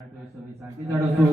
શાંતિ જાળવશો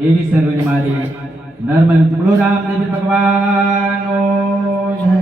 એવી સર્વની મારી નર્મદ બોલો રામદેવ ભગવાનનો જય.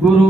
ગુરુ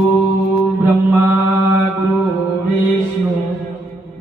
બ્રહ્મા ગુરુ વિષ્ણુ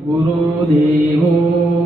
ગુરુ દેવો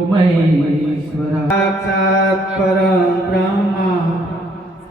મહેશ્વર સાક્ષાત પરમ બ્રહ્મા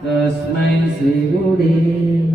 તસ્મૈ શ્રી ગુરુદેવ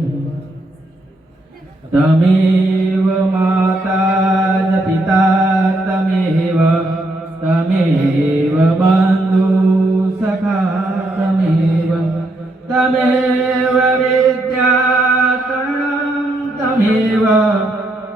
તમેવ માતા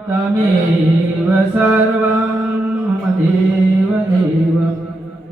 તમેવ સર્વં દેવ દેવ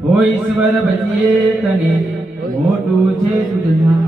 હો ઈશ્વર ભજીએ તને મોટું છે તુજના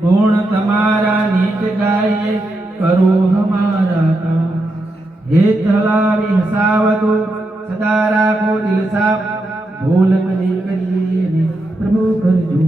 ગુણ તમારા નીત ગાયે કરો હમારા કામ હે તલાવી હસાવતો સદા રાખો દિલ સાફ ભૂલ કદી કરીએ પ્રભુ કરજો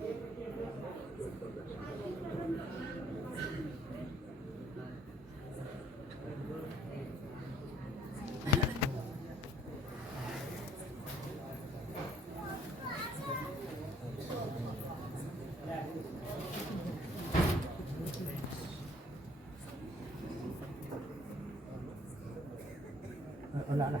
Wala na.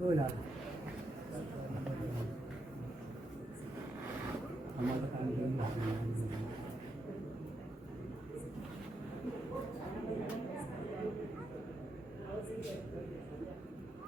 Wala na.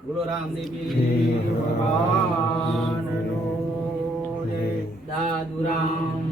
बोलो रामदेवी भगवान दादू राम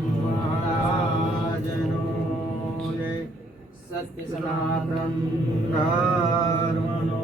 सत्य सनातन धर्मनो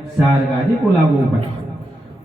को लागू उपाय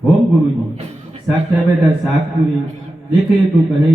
ओम गुरुजी સાક્ષાત બેટા શાકપુરી દેખે તું કહે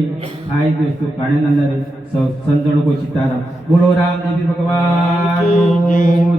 આય દેશ તું કાણે નંદરે સૌ સંતણો કો સીતારામ બોલો રામ દેવી ભગવાન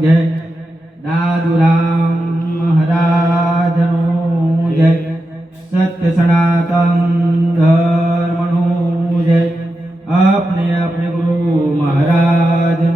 જય દાદુ રામ મહારાજનો જય સત્ય સનાતન ધર્મનો જય अपने अपने गुरु महाराजनो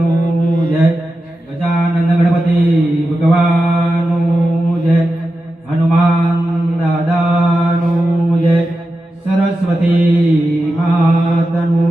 ಮಾತನು